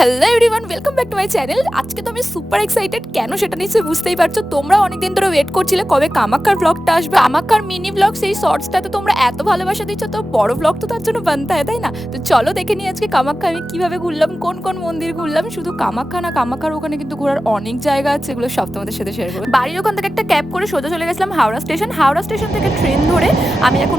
Hello everyone welcome back to my channel আজকে তো আমি সুপার এক্সাইটেড কেন সেটা নিশ্চয়ই বুঝতেই পারছ? তোমরা অনেকদিন ধরে ওয়েট করছিলে কবে কামাক্কার ব্লগটা আসবে। কামাক্কার মিনি ব্লগ সেই শর্টসটাতে তোমরা এত ভালোবাসা দিচ্ছ, তো বড় ব্লগ তো তার জন্য বানতে হয়, তাই না? তো চলো দেখে নিই আজকে কামাক্কা আমি কীভাবে ঘুরলাম, কোন কোন মন্দির ঘুরলাম। শুধু কামাক্কা না, কামাক্কার ওখানে কিন্তু ঘোরার অনেক জায়গা আছে, এগুলো সব তোমাদের সাথে শেয়ার করব। বাড়ির ওখান থেকে একটা ক্যাব করে সোজা চলে গেছিলাম হাওড়া স্টেশন হাওড়া স্টেশন থেকে ট্রেন ধরে আমি এখন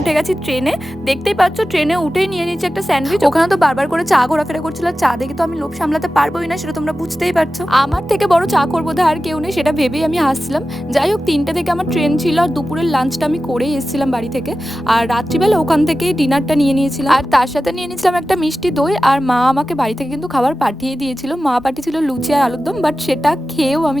উঠে গেছি ট্রেনে দেখতেই পাচ্ছ ট্রেনে উঠেই নিয়ে নিচ্ছি একটা স্যান্ডউইচ ওখানে তো বারবার করে চা ঘোরাফেরা করছিল চা দেখে তো আমি লোভ সামলাতে পারবোই না, সেটা তোমরা বুঝতেই পারছ। আমার থেকে বড় চা করব আর কেউ নেই, সেটা ভেবেই আমি হাসছিলাম যাই হোক, তিনটে থেকে আমার ট্রেন ছিল আর দুপুরের লাঞ্চটা আমি করেই এসেছিলাম বাড়ি থেকে। আর রাত্রিবেলা ওখান থেকেই ডিনারটা নিয়ে নিয়েছিলাম। আর তার সাথে নিয়ে নিয়েছিলাম একটা মিষ্টি দই, আর মা আমাকে বাড়ি থেকে কিন্তু খাবার পাঠিয়ে দিয়েছিল। মা পাঠিয়েছিল লুচি আর আলুর দম বাট সেটা খেয়েও আমি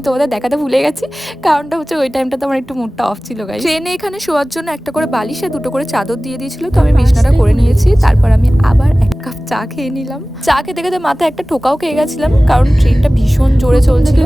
তোমাদের দেখাতে ভুলে গেছি। কারণটা হচ্ছে ওই টাইমটা তো আমার একটু মুডটা অফ ছিল গাই ট্রেনে এখানে শোয়ার জন্য একটা করে বালিশে দুটো করে চাদর দিয়ে দিয়েছিল, তো আমি বিছনাটা করে নিয়েছি। তারপর আমি আবার এক কাপ চা খেয়ে নিলাম। চা খেতে খেতে মাথায় একটা ঠোকাও খেয়ে গেছিলাম কারণ ট্রেনটা ভীষণ জোরে চলছিল।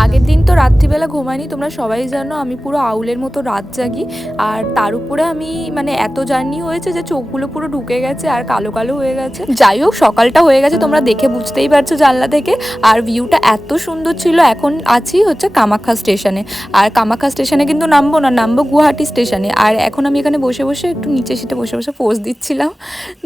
আগের দিন তো রাত্রিবেলা ঘুমাইনি, তোমরা সবাই জানো আমি পুরো আউলের মতো রাত জাগি। আর তার উপরে আমি মানে এত জার্নি হয়েছে যে চোখগুলো পুরো ঢুকে গেছে আর কালো কালো হয়ে গেছে। যাই হোক, সকালটা হয়ে গেছে, তোমরা দেখে বুঝতেই পারছ জানলা থেকে। আর ভিউটা এত সুন্দর ছিল, এখন আছি হচ্ছে কামাখ্যা স্টেশনে। আর কামাখ্যা স্টেশনে কিন্তু নামবো না, নামবো গুয়াহাটি স্টেশনে। আর এখন আমি এখানে বসে বসে একটু নিচে সিটে বসে বসে পোজ দিচ্ছিলাম।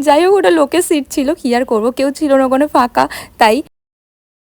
যাই হোক, ওটা লোকের সিট ছিল, কি আর করব? কেউ ছিল না ওখানে ফাঁকা, তাই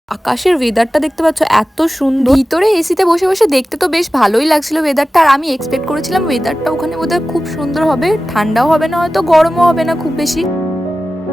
আকাশের ওয়েদারটা দেখতে পাচ্ছ এত সুন্দর। ভিতরে এসিতে বসে বসে দেখতে তো বেশ ভালোই লাগছিল ওয়েদারটা আর আমি এক্সপেক্ট করেছিলাম ওয়েদারটা ওখানে বোধহয় খুব সুন্দর হবে। ঠান্ডাও হবে না, হয়তো গরমও হবে না খুব বেশি।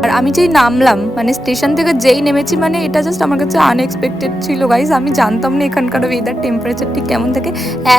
আর আমি যেই নামলাম মানে স্টেশন থেকে যেই নেমেছি মানে এটা জাস্ট আমার কাছে আনএক্সপেক্টেড ছিল গাইজ আমি জানতাম না এখানকার ওয়েদার টেম্পারেচার ঠিক কেমন থাকে।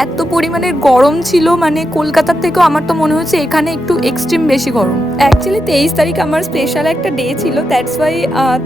এত পরিমাণে গরম ছিল মানে কলকাতার থেকেও আমার তো মনে হচ্ছে এখানে একটু এক্সট্রিম বেশি গরম। অ্যাকচুয়ালি তেইশ তারিখ আমার স্পেশাল একটা ডে ছিল দ্যাটস ওয়াই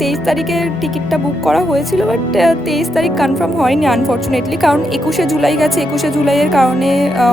তেইশ তারিখে টিকিটটা বুক করা হয়েছিল বাট তেইশ তারিখ কনফার্ম হয়নি আনফর্চুনেটলি কারণ একুশে জুলাই গেছে। একুশে জুলাইয়ের কারণে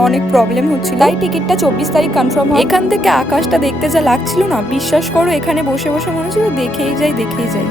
অনেক প্রবলেম হচ্ছিল। তাই টিকিটটা চব্বিশ তারিখ কনফার্ম হয়। এখান থেকে আকাশটা দেখতে যা লাগছিল না, বিশ্বাস করো, এখানে বসে বসে মনে হচ্ছিল দেখেই যাই দেখেই যাই।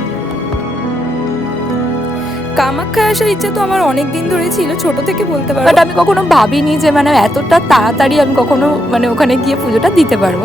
কামাখ্যা আসার ইচ্ছা তো আমার অনেক দিন ধরে ছিল, ছোট থেকে বলতে পারব। বাট আমি কখনো ভাবিনি যে মানে এতটা তাড়াতাড়ি আমি কখনো মানে ওখানে গিয়ে পুজোটা দিতে পারব।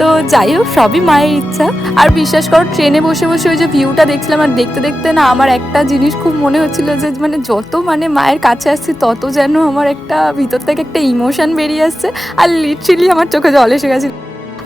তো যাই হোক, সবই মায়ের ইচ্ছা। আর বিশ্বাস করো, ট্রেনে বসে বসে ওই যে ভিউটা দেখছিলাম, আর দেখতে দেখতে না আমার একটা জিনিস খুব মনে হচ্ছিল যে মানে যত মানে মায়ের কাছে আসছি, তত যেন আমার একটা ভিতর থেকে একটা ইমোশন বেরিয়ে আসছে, আর লিটারেলি আমার চোখে জল এসে গেছে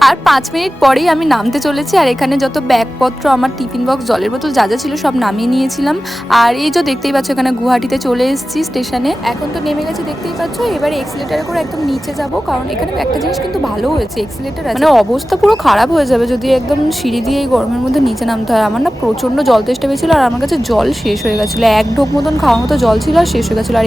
আর পাঁচ মিনিট পরেই আমি নামতে চলেছি, আর এখানে যত ব্যাগপত্র, আমার টিফিন বক্স, জলের বোতল যা যা ছিল সব নামিয়ে নিয়েছিলাম। আর এই যে দেখতেই পাচ্ছ, এখানে গুয়াহাটিতে চলে এসেছি স্টেশনে। এখন তো নেমে গেছে, দেখতেই পাচ্ছ। এবারে এক্সিলেটারে করে একদম নিচে যাব, কারণ এখানে একটা জিনিস কিন্তু ভালো হয়েছে এক্সিলেটার মানে অবস্থা পুরো খারাপ হয়ে যাবে, যদি একদম সিঁড়ি দিয়ে এই গরমের মধ্যে নিচে নামতে হয়। আমার না প্রচণ্ড জল তেষ্টা পেয়েছিল, আর আমার কাছে জল শেষ হয়ে গেছিল। এক ঢোক মতন খাওয়ার মতো জল ছিল, আর শেষ হয়ে গেছিল। আর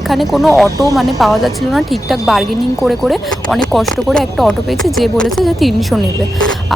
এখানে কোনো অটো মানে পাওয়া যাচ্ছিল না, ঠিকঠাক বার্গেনিং করে করে অনেক কষ্ট করে একটা অটো পেয়েছি, যে বলেছে যে তিনশো নেবে।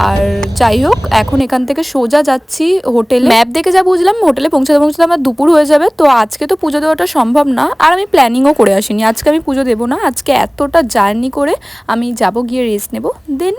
আর যাই হোক, এখন এখান থেকে সোজা যাচ্ছি হোটেল। ম্যাপ দেখে যা বুঝলাম, হোটেলে পৌঁছাতে পৌঁছাতে আমার দুপুর হয়ে যাবে। তো আজকে তো পুজো দেওয়াটা সম্ভব না, আর আমি প্ল্যানিংও করে আসিনি। আজকে আমি পুজো দেবো না, আজকে এতটা জার্নি করে আমি যাব গিয়ে রেস্ট নেব। দেন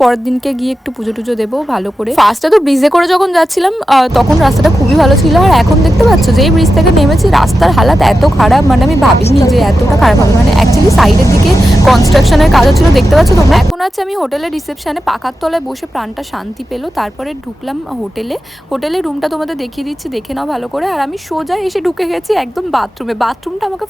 পরের দিনকে গিয়ে একটু পুজো টুজো দেবো ভালো করে। ফার্স্টে তো ব্রিজে করে যখন যাচ্ছিলাম তখন রাস্তাটা খুবই ভালো ছিল আর এখন দেখতে পাচ্ছ যে এই ব্রিজ থেকে নেমেছি রাস্তার হালাত এত খারাপ মানে আমি ভাবিনি যে এতটা খারাপ হবে। মানে অ্যাকচুয়ালি সাইডের দিকে কনস্ট্রাকশনের কাজ হচ্ছিল দেখতে পাচ্ছ তোমরা? এখন আছে আমি হোটেলের রিসেপশনে পাকার তলায় বসে প্রাণটা শান্তি পেল তারপরে ঢুকলাম হোটেলে হোটেলের রুমটা তোমাদের দেখিয়ে দিচ্ছি দেখে নাও ভালো করে। আর আমি সোজা এসে ঢুকে গেছি একদম বাথরুমে বাথরুমটা আমাকে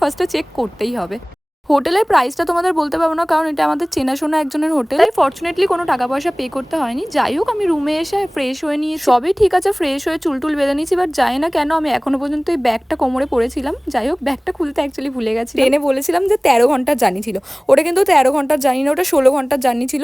ফার্স্টে চেক করতেই হবে। হোটেলের প্রাইসটা তোমাদের বলতে পারব না কারণ এটা আমাদের চেনাশোনা একজনের হোটেল। ফর্চুনেটলি কোনো টাকা পয়সা পে করতে হয়নি। যাই হোক আমি রুমে এসে ফ্রেশ হয়ে নিয়ে সবই ঠিক আছে ফ্রেশ হয়ে চুল টুল বেঁধে নিয়েছি বাট জানি না কেন আমি এখনও পর্যন্ত এই ব্যাগটা কোমরে পড়েছিলাম যাই হোক ব্যাগটা খুলতে অ্যাকচুয়ালি ভুলে গেছি ট্রেনে বলেছিলাম যে তেরো ঘণ্টার জার্নি ছিল। ওটা কিন্তু তেরো ঘণ্টার জার্নি না ওটা ষোলো ঘণ্টার জার্নি ছিল।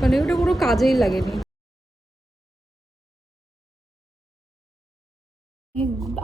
মানে ওটা কোনো কাজেই লাগেনি।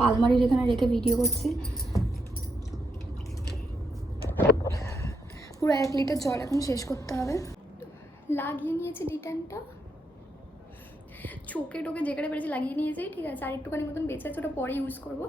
আলমারির এখানে রেখে ভিডিও করছি। পুরো এক লিটার জল এখন শেষ করতে হবে। লাগিয়ে নিয়েছি ডিটানটা। চোখে টোকে যেখানে পেরেছি লাগিয়ে নিয়েছি, ঠিক আছে? আর একটুখানি মতন বেঁচে আছে, ওটা পরে ইউজ করব।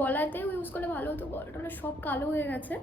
গলাতেও ইউজ করলে ভালো হতো, গলাটা সব কালো হয়ে গেছে।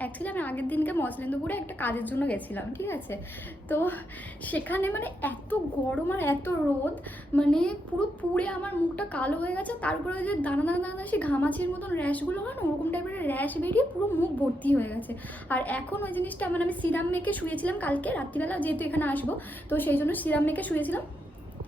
অ্যাকচুয়ালি আমি আগের দিনকে মসলেন্দুপুরে একটা কাজের জন্য গেছিলাম, ঠিক আছে? তো সেখানে মানে এত গরম আর এত রোদ মানে পুরো পুড়ে আমার মুখটা কালো হয়ে গেছে তারপরে ওই যে দানা দানা দানা সেই ঘামাচির মতন র্যাশগুলো হয় না, ওরকম টাইপের র্যাশ বেরিয়ে পুরো মুখ ভর্তি হয়ে গেছে। আর এখন ওই জিনিসটা মানে আমি সিরাম মেখে শুয়েছিলাম কালকে, রাত্রিবেলা যেহেতু এখানে আসব, তো সেই জন্য সিরাম মেখে শুয়েছিলাম।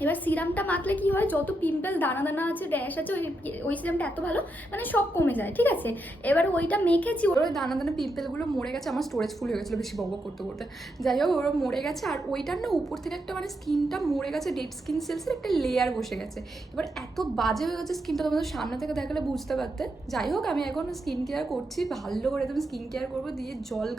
এবার সিরামটা মাখলে কি হয়? যত পিম্পল দানা দানা আছে ড্যাশ আছে, ওই ওই সিরামটা এত ভালো মানে সব কমে যায়, ঠিক আছে? এবার ওইটা মেখেছি, ওর ওই দানা দানা পিম্পলগুলো মরে গেছে, আমার স্টোরেজ ফুল হয়ে গেছিল বেশি বক করতে করতে। যাই হোক, ওরা মরে গেছে, আর ওইটার না উপর থেকে একটা মানে স্কিনটা মরে গেছে ডেড স্কিন সেলসের একটা লেয়ার বসে গেছে। এবার এত বাজে হয়ে গেছে স্কিনটা তোমাদের সামনে থেকে দেখালে বুঝতে পারতে। যাই হোক, আমি এখন স্কিন কেয়ার করছি, ভালো করে একদম স্কিন কেয়ার করব, দিয়ে জল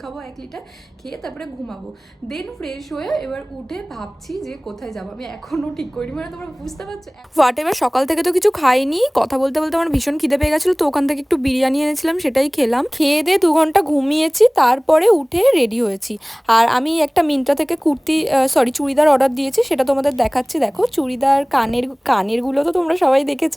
খাব এক লিটার খেয়ে তারপরে ঘুমাবো। দেন ফ্রেশ হয়ে এবার উঠে ভাবছি যে কোথায় যাব, আমি এখনও ঠিক মানে তোমরা বুঝতে পারছ হোয়াট এবার সকাল থেকে তো কিছু খাইনি। কথা বলতে বলতে আমার ভীষণ খিদে পেয়ে গেছিল, তো ওখান থেকে একটু বিরিয়ানি এনেছিলাম, সেটাই খেলাম। খেয়ে দিয়ে দু ঘণ্টা ঘুমিয়েছি, তারপরে উঠে রেডি হয়েছি। আর আমি একটা মিন্ত্রা থেকে কুর্তি সরি চুড়িদার অর্ডার দিয়েছি, সেটা তোমাদের দেখাচ্ছি। দেখো, চুড়িদার কানের, কানেরগুলো তো তোমরা সবাই দেখেছ।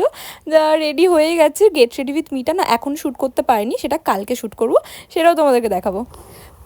রেডি হয়ে গেছে গেট রেডি উইথ মিটা না এখন শ্যুট করতে পারিনি, সেটা কালকে শ্যুট করব, সেটাও তোমাদেরকে দেখাবো।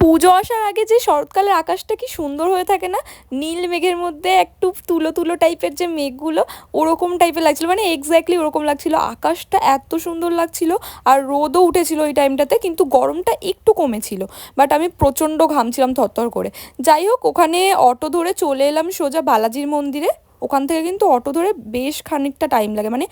পুজো আসার আগে যে শরৎকালের আকাশটা কি সুন্দর হয়ে থাকে না? নীল মেঘের মধ্যে একটু তুলো তুলো টাইপের যে মেঘগুলো, ওরকম টাইপের লাগছিল। মানে এক্স্যাক্টলি ওরকম লাগছিল। আকাশটা এত সুন্দর লাগছিল আর রোদও উঠেছিল ওই টাইমটাতে কিন্তু গরমটা একটু কমেছিল। বাট আমি প্রচণ্ড ঘামছিলাম থরথর করে। যাই হোক, ওখানে অটো ধরে চলে এলাম সোজা বালাজির মন্দিরে। ওখান থেকে কিন্তু অটো ধরে বেশ খানিকটা টাইম লাগে। মানে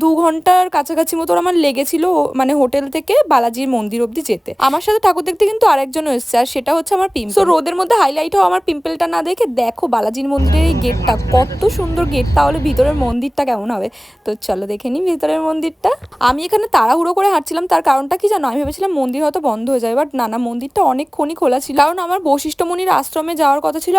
দু ঘণ্টার কাছাকাছি মতো আমার লেগেছিল মানে হোটেল থেকে বালাজির মন্দির অবধি যেতে। আমার সাথে ঠাকুর দেখতে কিন্তু আরেকজন এসছে, আর সেটা হচ্ছে আমার পিম্পল তো রোদের মধ্যে হাইলাইট হওয়া আমার পিম্পলটা না দেখে দেখো বালাজির মন্দিরের এই গেটটা কত সুন্দর গেট তাহলে ভিতরের মন্দিরটা কেমন হবে? তো চলো দেখে নিই ভিতরের মন্দিরটা। আমি এখানে তাড়াহুড়ো করে হাঁটছিলাম, তার কারণটা কি জানো? আমি ভেবেছিলাম মন্দির হয়তো বন্ধ হয়ে যায় বাট না না, মন্দিরটা অনেকক্ষণই খোলা ছিল। কারণ আমার বশিষ্ঠমণির আশ্রমে যাওয়ার কথা ছিল,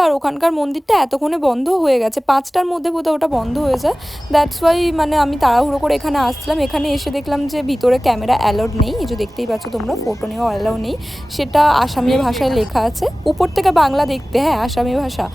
আর ওখানকার মন্দিরটা এতক্ষণে বন্ধ হয়ে গেছে। পাঁচটার মধ্যে বোধহয় ওটা বন্ধ হয়ে যায়। দ্যাটস ওয়াই মানে আমি তাড়াহুড়ো করে এখানে আসছিলাম। এখানে এসে দেখলাম যে ভিতরে ক্যামেরা অ্যালাউড নেই। এই যে দেখতেই পাচ্ছ তোমরা ফটো নেওয়া অ্যালাউ নেই। সেটা আসামি ভাষায় লেখা আছে। উপর থেকে বাংলা দেখতে হ্যাঁ আসামি ভাষা।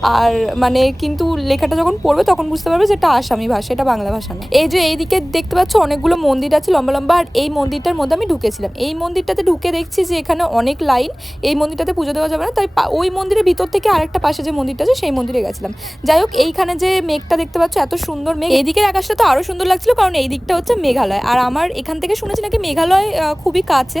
আর মানে কিন্তু লেখাটা যখন পড়বে তখন বুঝতে পারবে যে এটা আসামি ভাষা, এটা বাংলা ভাষা না। এই যে এইদিকে দেখতে পাচ্ছ অনেকগুলো মন্দির আছে লম্বা লম্বা। আর এই মন্দিরটার মধ্যে আমি ঢুকেছিলাম। এই মন্দিরটাতে ঢুকে দেখছি যে এখানে অনেক লাইন। এই মন্দিরটাতে পুজো দেওয়া যাবে না। তাই ওই মন্দিরের ভিতর থেকে আরেকটা পাশে যে মন্দিরটা আছে, সেই মন্দিরে গেছিলাম। যাই হোক, এইখানে যে মেঘটা দেখতে পাচ্ছ? এত সুন্দর মেঘ। এদিকের আকাশটা তো আরও সুন্দর লাগছিল, কারণ এই দিকটা হচ্ছে মেঘালয়। আর আমার এখান থেকে শুনেছি নাকি মেঘালয় খুবই কাছে।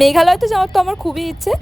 মেঘালয়তে যাওয়ার তো আমার খুবই ইচ্ছে।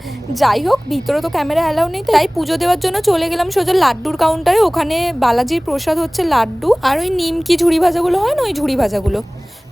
যাই হোক, ভিতরে তো ক্যামেরা অ্যালাউ নেই, তাই পুজো দেওয়ার জন্য চলে গেলাম সোজা লাড্ডুর কাউন্টারে। ওখানে বালাজির প্রসাদ হচ্ছে লাড্ডু। আর ওই নিমকি ঝুড়ি ভাজাগুলো হয় না, ওই ঝুড়ি ভাজাগুলো?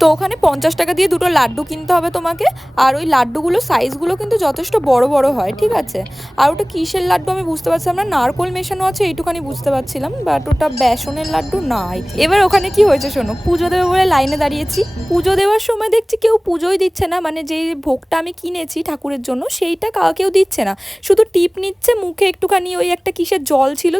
তো ওখানে পঞ্চাশ টাকা দিয়ে দুটো লাড্ডু কিনতে হবে তোমাকে। আর ওই লাড্ডুগুলো সাইজগুলো কিন্তু যথেষ্ট বড় বড় হয়, ঠিক আছে? আর ওটা কিসের লাড্ডু আমি বুঝতে পারছিলাম না। নারকোল মেশানো আছে, এইটুখানি বুঝতে পারছিলাম বাট ওটা বেসনের লাড্ডু নাই এবার ওখানে কি হয়েছে শোনো, পুজো দেবে বলে লাইনে দাঁড়িয়েছি। পুজো দেওয়ার সময় দেখছি কেউ পুজোই দিচ্ছে না মানে যেই ভোগটা আমি কিনেছি ঠাকুরের জন্য, সেইটা কাউ কেউ দিচ্ছে না। শুধু টিপ নিচ্ছে মুখে একটুখানি ওই একটা কিসের জল ছিল,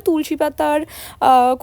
তুলসী পাতার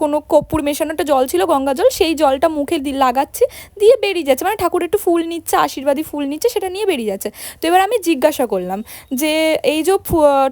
কোনো কর্পূর মেশানো একটা জল ছিল, গঙ্গা জল, সেই জলটা মুখে লাগাচ্ছে, দিয়ে বেরিয়ে বেরিয়ে যাচ্ছে মানে ঠাকুর একটু ফুল নিচ্ছে, আশীর্বাদী ফুল নিচ্ছে, সেটা নিয়ে বেরিয়ে যাচ্ছে। তো এবার আমি জিজ্ঞাসা করলাম যে, এই যে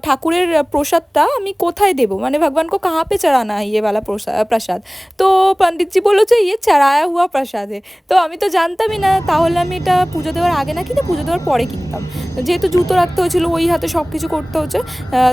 ঠাকুরের প্রসাদটা আমি কোথায় দেবো? মানে ভগবানকে কাহা পে চড়ানা ইয়ে বালা প্রসাদ? তো পণ্ডিতজি বলল যে ইয়ে চড়ায়া হুয়া প্রসাদে। তো আমি তো জানতামই না, তাহলে আমি এটা পুজো দেওয়ার আগে না কিনে পুজো দেওয়ার পরে কিনতাম? যেহেতু জুতো রাখতে হয়েছিল, ওই হাতে সব কিছু করতে হচ্ছে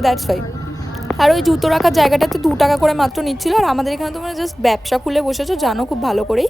দ্যাটস ফাইভ আর ওই জুতো রাখার জায়গাটাতে দু টাকা করে মাত্র নিচ্ছিল, আর আমাদের এখানে তোমরা জাস্ট ব্যবসা খুলে বসেছো, জানো খুব ভালো করেই।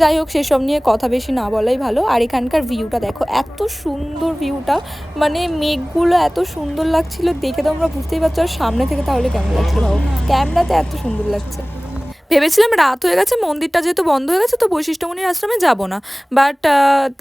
যাই হোক, সেসব নিয়ে কথা বেশি না বলাই ভালো। আর এখানকার ভিউটা দেখো, এত সুন্দর ভিউটা মানে মেঘগুলো এত সুন্দর লাগছিল, দেখে তোমরা বুঝতেই পারছ, আর সামনে থেকে তাহলে কেমন লাগছিল ভাবো? ক্যামেরাতে এত সুন্দর লাগছে। ভেবেছিলাম রাত হয়ে গেছে, মন্দিরটা যেহেতু বন্ধ হয়ে গেছে, তো বৈশিষ্ট্যমণির আশ্রমে যাব না। বাট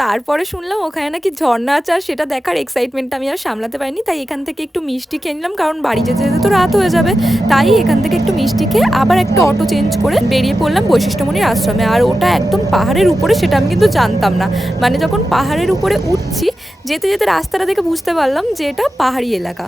তারপরে শুনলাম ওখানে নাকি ঝর্ণা আছে আর সেটা দেখার এক্সাইটমেন্টটা আমি আর সামলাতে পারিনি, তাই এখান থেকে একটু মিষ্টি খেয়ে নিলাম, কারণ বাড়ি যেতে যেতে তো রাত হয়ে যাবে। তাই এখান থেকে একটু মিষ্টি খেয়ে আবার একটা অটো চেঞ্জ করে বেরিয়ে পড়লাম বৈশিষ্ট্যমণির আশ্রমে। আর ওটা একদম পাহাড়ের উপরে সেটা আমি কিন্তু জানতাম না। মানে যখন পাহাড়ের উপরে উঠছি, যেতে যেতে রাস্তাটা দেখে বুঝতে পারলাম যে এটা পাহাড়ি এলাকা।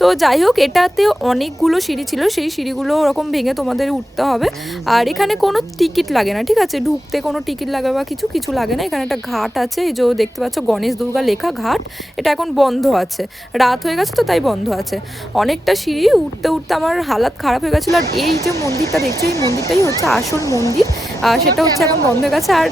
তো যাই হোক এটাতে অনেকগুলো সিঁড়ি ছিল, সেই সিঁড়িগুলো ওরকম ভেঙে তোমাদের উঠতে হবে। আর এখানে কোনো টিকিট লাগে না, ঠিক আছে? ঢুকতে কোনো টিকিট লাগে বা কিছু কিছু লাগে না। এখানে একটা ঘাট আছে, এই যে দেখতে পাচ্ছ গণেশ দুর্গা লেখা ঘাট। এটা এখন বন্ধ আছে। রাত হয়ে গেছে তো, তাই বন্ধ আছে। অনেকটা সিঁড়ি, উঠতে উঠতে আমার হালাত খারাপ হয়ে গেছিল। আর এই যে মন্দিরটা দেখছ, এই মন্দিরটাই হচ্ছে আসল মন্দির। আর সেটা হচ্ছে এখন বন্ধ হয়ে গেছে। আর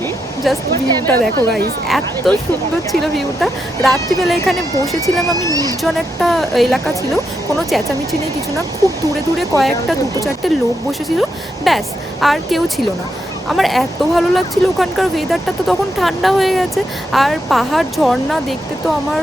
জাস্ট ভিউটা দেখো গাইস এত সুন্দর ছিল ভিউটা রাত্রিবেলা এখানে বসেছিলাম আমি, নির্জন একটা এলাকা ছিল। কোনো চেঁচামেচি নেই, কিছু না। খুব দূরে দূরে কয়েকটা, দুটো, চারটে লোক বসেছিল। ব্যাস, আর কেউ ছিল না। আমার এত ভালো লাগছিল ওখানকার ওয়েদারটা তো তখন ঠান্ডা হয়ে গেছে। আর পাহাড়, ঝর্ণা দেখতে তো আমার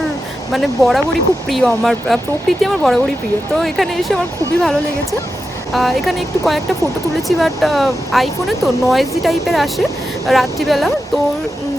মানে বরাবরই খুব প্রিয় আমার প্রকৃতি আমার বরাবরই প্রিয়। তো এখানে এসে আমার খুবই ভালো লেগেছে। এখানে একটু কয়েকটা ফটো তুলেছি বাট আইফোনে তো নয়েজি টাইপের আসে রাত্রিবেলা, তো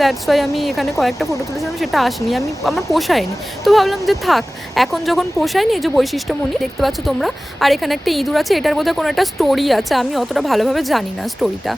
দ্যাটস ওয়াই আমি এখানে কয়েকটা ফটো তুলেছিলাম, সেটা আসেনি। আমি, আমার পোষায়নি। তো ভাবলাম যে থাক, এখন যখন পোষায়নি, এই যে বৈশিষ্ট্যমণি, দেখতে পাচ্ছ তোমরা, আর এখানে একটা ইঁদুর আছে, এটার বোধহয় কোনো একটা স্টোরি আছে, আমি অতটা ভালোভাবে জানি না স্টোরিটা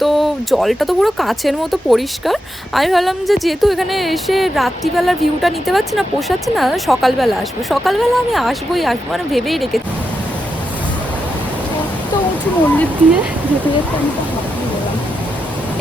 তো জলটা তো পুরো কাছের মতো পরিষ্কার। আমি ভাবলাম যে যেহেতু এখানে এসে রাত্রিবেলার ভিউটা নিতে পারছি না, পোষাচ্ছে না, সকালবেলা আসব। সকালবেলা আমি আসবোই, আসব মানে ভেবেই রেখেছি মন্দির দিয়ে যেতে যেতে আমি তো হাঁপিয়ে গেলাম।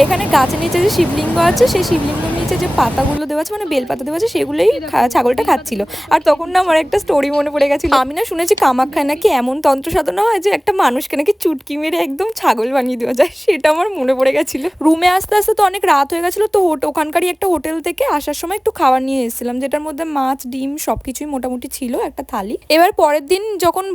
এখানে গাছের নিচে যে শিবলিঙ্গ আছে, সেই শিবলিঙ্গের নিচে যে পাতাগুলো দেওয়া আছে মানে বেলপাতা দেওয়া আছে, সেগুলোই ছাগলটা খাচ্ছিল। আর তখন না আমার একটা স্টোরি মনে পড়ে গেছিল। আমি না শুনেছি কামাখ্যায় নাকি এমন তন্ত্র সাধনা হয় যে একটা মানুষকে নাকি চুটকি মেরে একদম ছাগল বানিয়ে দেওয়া যায়, সেটা আমার মনে পড়ে গেছিল। রুমে আসতে আসতে তো অনেক রাত হয়ে গেছিল, তো ওখানকারই একটা হোটেল থেকে আসার সময় একটু খাবার নিয়ে এসেছিলাম, যেটার মধ্যে মাছ, ডিম সব কিছুই মোটামুটি ছিল, একটা থালি। এবার পরের দিন যখন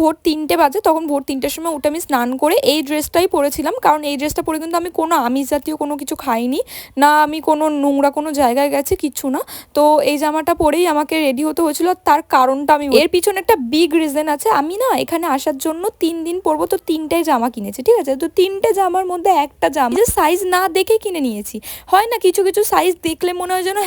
ভোর তিনটে বাজে, তখন ভোর তিনটের সময় উঠে আমি স্নান করে এই ড্রেসটাই পরেছিলাম, কারণ এই ড্রেসটা পরে কিন্তু আমি কোনো আমিষ জাতীয় কোনো কিছু খাইনি, না আমি কোনো নোংরা কোনো জায়গায় গেছি কিছু না। তো এই জামাটা পরেই আমাকে রেডি হতে হয়েছিল, তার কারণটা আমি এর পিছনে একটা বিগ রিজন আছে, আমি না এখানে আসার জন্য তিন দিন পরবো তো তিনটাই জামা কিনেছি, ঠিক আছে? তো তিনটে জামার মধ্যে একটা জামা যে সাইজ না দেখে কিনে নিয়েছি। হয় না কিছু কিছু সাইজ দেখলে মনে হয় যেন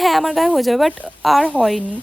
হ্যাঁ আমার গায়ে হয়ে যাবে বাট আর হয়নি।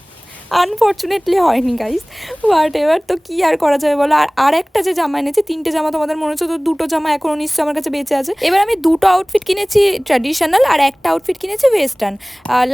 আনফর্চুনেটলি হয়নি গাইস বাট এবার তো কি আর করা যাবে বলো? আর আর একটা যে জামা এনেছি, তিনটে জামা তোমাদের মনে হচ্ছে, তো দুটো জামা এখনও নিশ্চয়ই আমার কাছে বেঁচে আছে। এবার আমি দুটো আউটফিট কিনেছি ট্র্যাডিশনাল আর একটা আউটফিট কিনেছি ওয়েস্টার্ন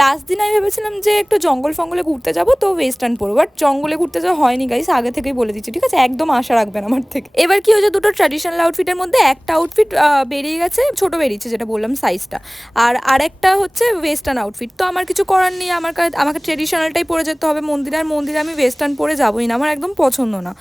লাস্ট দিন আমি ভেবেছিলাম যে একটু জঙ্গল ফঙ্গলে ঘুরতে যাব, তো ওয়েস্টার্ন পরবো। বাট জঙ্গলে ঘুরতে যাওয়া হয়নি গাইস আগে থেকেই বলে দিচ্ছি, ঠিক আছে? একদম আশা রাখবেন আমার থেকে। এবার কি হয়েছে, দুটো ট্র্যাডিশনাল আউটফিটের মধ্যে একটা আউটফিট বেরিয়ে গেছে, ছোট বেরিয়েছে, যেটা বললাম সাইজটা আর আরেকটা হচ্ছে ওয়েস্টার্ন আউটফিট তো আমার কিছু করার নেই, আমার আমাকে ট্রেডিশনালটাই পরে যেতে হবে মন্দিরে আর মন্দিরে আমি ওয়েস্টার্ন পরে যাবোই না আমার একদম পছন্দ না।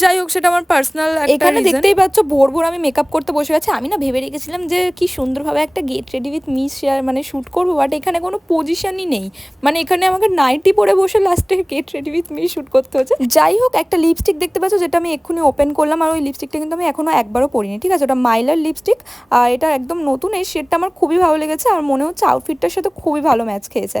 যাই হোক সেটা আমার পার্সোনাল এখানে দেখতেই পাচ্ছ ভোর ভোর আমি মেকআপ করতে বসে আছি। আমি না ভেবে রেখেছিলাম যে কি সুন্দরভাবে একটা get ready with me share মানে শ্যুট করব বাট এখানে কোনো পজিশনই নেই। মানে এখানে আমাকে নাইটি পরে বসে লাস্টে get ready with me shoot করতে হচ্ছে। যাই হোক একটা লিপস্টিক দেখতে পাচ্ছ যেটা আমি এক্ষুনি ওপেন করলাম আর ওই লিপস্টিকটা কিন্তু আমি এখনও একবারও পরিনি ঠিক আছে? ওটা মাইলার লিপস্টিক আর এটা একদম নতুন এই শেডটা আমার খুবই ভালো লেগেছে আর মনে হচ্ছে আউটফিটটার সাথে খুবই ভালো ম্যাচ খেয়েছে।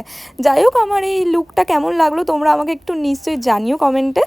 যাই হোক আমার এই লুকটা কেমন লাগল, তোমরা আমাকে একটু নিশ্চয়ই জানিও কমেন্টে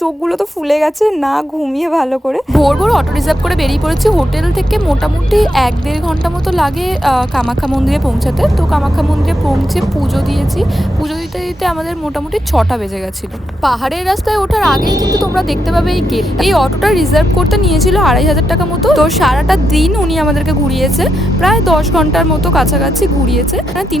চোখগুলো তো ফুলে গেছে, না ঘুমিয়ে ভালো করে। ভোর ভোর অটো রিজার্ভ করে বেরিয়ে পড়েছি। হোটেল থেকে মোটামুটি এক দেড় ঘণ্টা মতো লাগে কামাখ্যা মন্দিরে পৌঁছাতে। তো কামাখ্যা মন্দিরে পৌঁছে পুজো দিয়েছি। পুজো দিতে দিতে আমাদের মোটামুটি ছটা বেজে গেছিল। পাহাড়ের রাস্তায় ওঠার আগেই কিন্তু তোমরা দেখতে পাবে এই গেট এই অটোটা রিজার্ভ করতে নিয়েছিল আড়াই হাজার টাকা মতো। তো সারাটা দিন উনি আমাদেরকে ঘুরিয়েছে। প্রায় দশ ঘণ্টার মতো কাছাকাছি ঘুরিয়েছে। হ্যাঁ তিন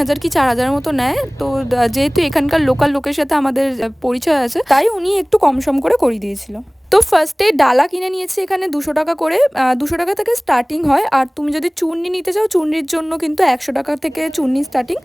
হাজার কি চার হাজার মতো নেয়। তো যেহেতু এখানকার লোকাল লোকের সাথে আমাদের পরিচয় আছে, তাই উনি একটু কম সম করে করিয়ে দিয়েছিল। তো ফার্স্টে ডালা কিনে নিয়েছি এখানে দুশো টাকা করে। দুশো টাকা থেকে স্টার্টিং হয়। আর তুমি যদি চূর্ণি নিতে চাও চূর্ণির জন্য কিন্তু একশো টাকা থেকে চূর্ণি স্টার্টিং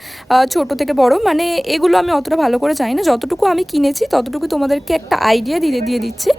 ছোট থেকে বড়। মানে এগুলো আমি অতটা ভালো করে জানি না। যতটুকু আমি কিনেছি, ততটুকু তোমাদেরকে একটা আইডিয়া দিয়ে দিয়ে দিচ্ছি।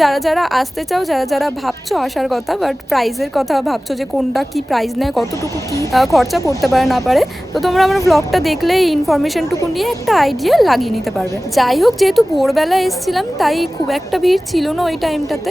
যারা যারা আসতে চাও, যারা যারা ভাবছ আসার কথা বাট প্রাইজের কথা ভাবছ যে কোনটা কি প্রাইস নেয়, কতটুকু কি খরচা পড়তে পারে, না পারে, তো তোমরা আমার ব্লগটা দেখলে এই ইনফরমেশনটুকু নিয়ে একটা আইডিয়া লাগিয়ে নিতে পারবে। যাই হোক, যেহেতু ভোরবেলা এসেছিলাম, তাই খুব একটা ভিড় ছিল না ওই টাইমটাতে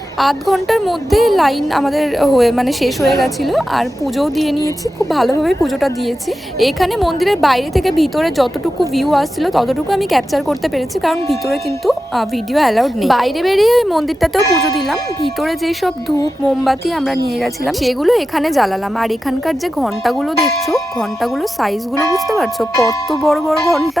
আধ ঘণ্টার মধ্যে লাইন আমাদের হয়ে মানে শেষ হয়ে গেছিল। আর পুজোও দিয়ে নিয়েছি, খুব ভালোভাবেই পুজোটা দিয়েছি। এখানে মন্দিরের বাইরে থেকে ভিতরে যতটুকু ভিউ আসছিল, ততটুকু আমি ক্যাপচার করতে পেরেছি, কারণ ভিতরে কিন্তু ভিডিও অ্যালাউড নেই। বাইরে বেরিয়ে ওই মন্দিরটাতেও পুজো দিলাম। ভিতরে যেই সব ধূপ, মোমবাতি আমরা নিয়ে গেছিলাম, সেগুলো এখানে জ্বালালাম। আর এখানকার যে ঘন্টাগুলো দেখছ ঘন্টাগুলো সাইজগুলো বুঝতে পারছ? কত বড় বড় ঘণ্টা।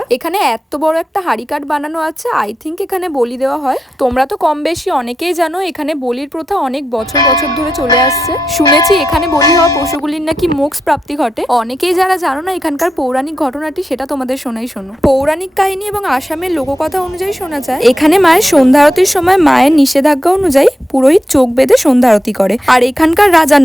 এখানে এত বড় একটা হাড়ি কাঠ বানানো আছে আই থিঙ্ক এখানে বলি দেওয়া হয়। তোমরা তো কম বেশি অনেকেই জানো এখানে বলির প্রথা অনেক বছর বছর ধরে চলে আসছে। শুনেছি এখানে বলি হওয়া পশুগুলির নাকি মোক্ষ প্রাপ্তি ঘটে। অনেকেই যারা জানো না এখানকার পৌরাণিক ঘটনাটি, সেটা তোমাদের শোনাই শোনো। পৌরাণিক কাহিনী এবং আসামের লোককথা অনুযায়ী শোনা যায়, এখানে মায়ের সন্ধ্যা আরতির সময় মায়ের নিষেধাজ্ঞা অনুযায়ী পুরোহিত চোখ বেঁধে সন্ধ্যা আরতি করে। আর এখানকার রাজা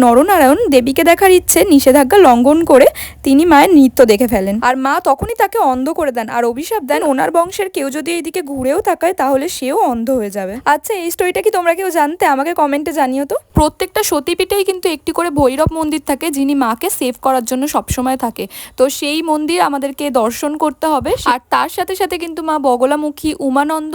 নরনারায়ণ দেবীকে দেখার ইচ্ছে, নিষেধাজ্ঞা লঙ্ঘন করে তিনি মায়ের নৃত্য দেখে ফেলেন। আর মা তখনই তাকে অন্ধ করে দেন, আর অভিশাপ দেন। ওনার বংশের কেউ যদি এইদিকে ঘুরেও তাকায়, তাহলে সেও অন্ধ হয়ে যাবে। আচ্ছা এই স্টোরিটা কি তোমরা কেউ জানতে? আমাকে কমেন্টে জানিও তো। প্রত্যেকটা সতীপীঠেই কিন্তু একটি করে ভৈরব মন্দির থাকে, যিনি মাকে সেভ করার জন্য সবসময় থাকে। তো সেই মন্দির আমাদেরকে দর্শন করতে হবে। আর তার সাথে সাথে কিন্তু মা বগলামুখী, উমানন্দ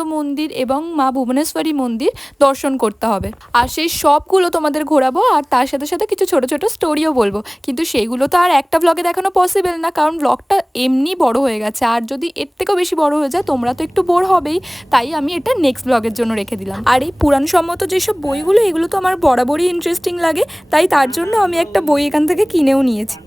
মন্দির এবং মা ভুবনেশ্বরী মন্দির দর্শন করতে হবে। আর সেই সবগুলো তোমাদের ঘোরাবো, আর তার সাথে সাথে কিছু ছোট ছোট স্টোরিও বলব। কিন্তু সেইগুলো তো আর একটা ব্লগে দেখানো পসিবল না, কারণ ব্লগটা এমনি বড় হয়ে গেছে। আর যদি এর থেকেও বেশি বড় হয়ে যায়, তোমরা তো একটু বোর হবেই। তাই আমি এটা নেক্সট ব্লগের জন্য রেখে দিলাম। আর এই পুরাণসম্মত যেসব বইগুলো এগুলো তো আমার বরাবরই ইন্টারেস্টিং লাগে তাই তার জন্য আমি একটা বই এখান থেকে কিনেও নিয়েছি।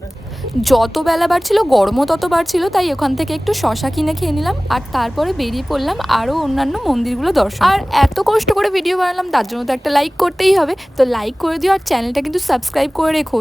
যত বেলা বাড়ছিল গরমও তত বাড়ছিল তাই ওখান থেকে একটু শশা কিনে খেয়ে নিলাম আর তারপরে বেরিয়ে পড়লাম আরও অন্যান্য মন্দিরগুলো দর্শন আর এত কষ্ট করে ভিডিও বানালাম তার জন্য তো একটা লাইক করতেই হবে। তো লাইক করে দিও আর চ্যানেলটা কিন্তু সাবস্ক্রাইব করে রেখো।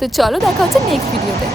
তো চলো দেখা হচ্ছে নেক্সট ভিডিওতে